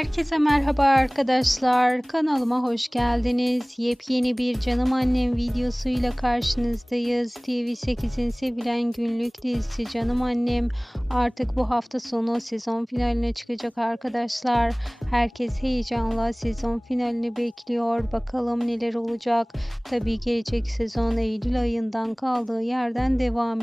Herkese merhaba arkadaşlar. Kanalıma hoş geldiniz. Yepyeni bir Canım Annem videosuyla karşınızdayız. TV8'in sevilen günlük dizisi Canım Annem artık bu hafta sonu sezon finaline çıkacak arkadaşlar. Herkes heyecanla sezon finalini bekliyor. Bakalım neler olacak. Tabii gelecek sezon Eylül ayından kaldığı yerden devam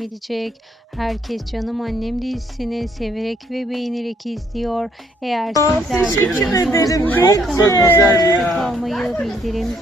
edecek. Herkes Canım Annem dizisini severek ve beğenerek izliyor. Eğer sizler teşekkür ederim. Çok güzel ya.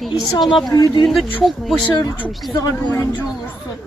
İnşallah büyüdüğünde çok başarılı, çok güzel bir oyuncu olursun.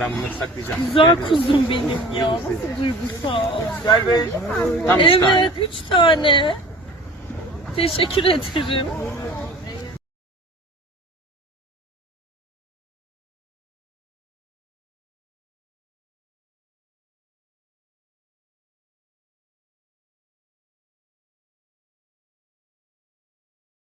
Ben bunları saklayacağım. Güzel kuzum benim ya. Nasıl duygusal. Gel be. Tam üç tane. Evet, üç tane. Teşekkür ederim.